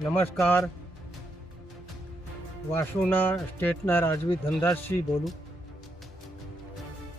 નમસ્કાર. વાસુના સ્ટેટના રાજવી ધનરાજસિંહ બોલું.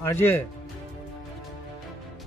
આજે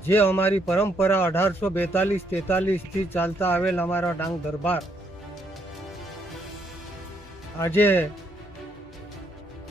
જે અમારી પરંપરા અઢારસો બેતાલીસ તેતાલીસથી ચાલતા આવેલ અમારા ડાંગ દરબાર, આજે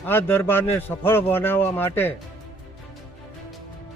આ દરબારને સફળ બનાવવા માટે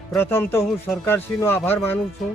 પ્રથમ તો હું સરકારશ્રીનો આભાર માનું છું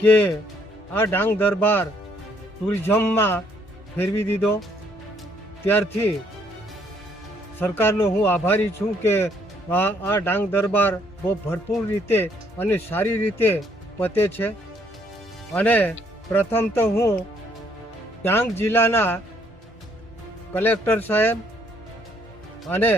કે આ ડાંગ દરબાર ટુરિઝમમાં ફેરવી દીધો. ત્યારથી સરકારનો હું આભારી છું કે આ આ ડાંગ દરબાર બહુ ભરપૂર રીતે અને સારી રીતે પતે છે. અને પ્રથમ તો હું ડાંગ જિલ્લાના કલેક્ટર સાહેબ અને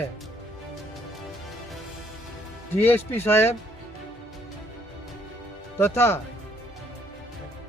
ડીએસપી સાહેબ તથા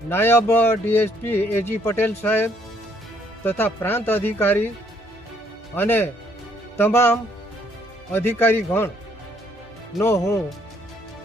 નાયબ ડીએસપી એજી પટેલ સાહેબ તથા પ્રાંત અધિકારી અને તમામ અધિકારીગણનો હું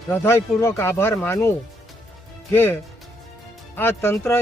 હૃદયપૂર્વક આભાર માનું કે આ તંત્રએ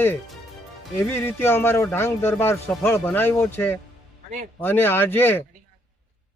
એવી રીતે અમારો ડાંગ દરબાર સફળ બનાવ્યો છે અને આજે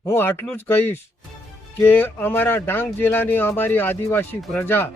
હું આટલું જ કહીશ કે અમારા ડાંગ જિલ્લાની અમારી આદિવાસી પ્રજા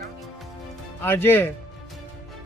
આજે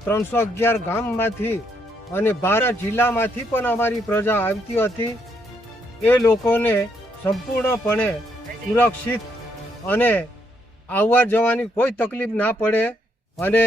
ત્રણસો અગિયાર ગામમાંથી અને બાર જિલ્લામાંથી પણ અમારી પ્રજા આવતી હતી. એ લોકોને સંપૂર્ણપણે સુરક્ષિત અને આવવા જવાની કોઈ તકલીફ ના પડે અને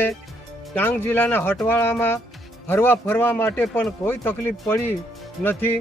ડાંગ જિલ્લાના હટવાળામાં ફરવા ફરવા માટે પણ કોઈ તકલીફ પડી નથી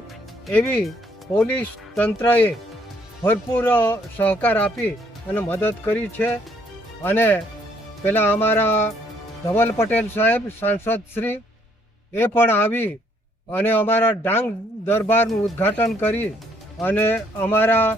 એવી પોલીસ તંત્રએ ભરપૂર સહકાર આપી અને મદદ કરી છે. અને પેલા અમારા ધવલ પટેલ સાહેબ, સાંસદ શ્રી, એ પણ આવી અને અમારા ડાંગ દરબારનું ઉદ્ઘાટન કરી અને અમારા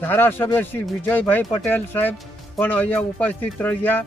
ધારાસભ્ય શ્રી વિજયભાઈ પટેલ સાહેબ પણ અહીંયા ઉપસ્થિત રહ્યા.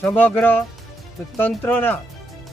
સમગ્ર તંત્રના,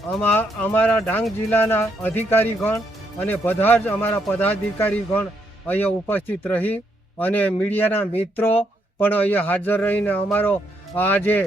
અમા, અમારા ડાંગ જિલ્લાના અધિકારીગણ અને બધા જ અમારા પદાધિકારીગણ અહીંયા ઉપસ્થિત રહી અને મીડિયાના મિત્રો પણ અહીંયા હાજર રહીને અમારો આજે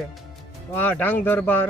આ ડાંગ દરબાર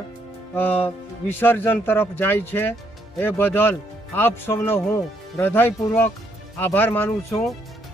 વિસર્જન તરફ જાય છે. એ બદલ આપ સૌનો હું હૃદયપૂર્વક આભાર માનું છું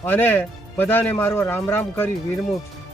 અને બધાને મારો રામ રામ કરી વિરમું છું.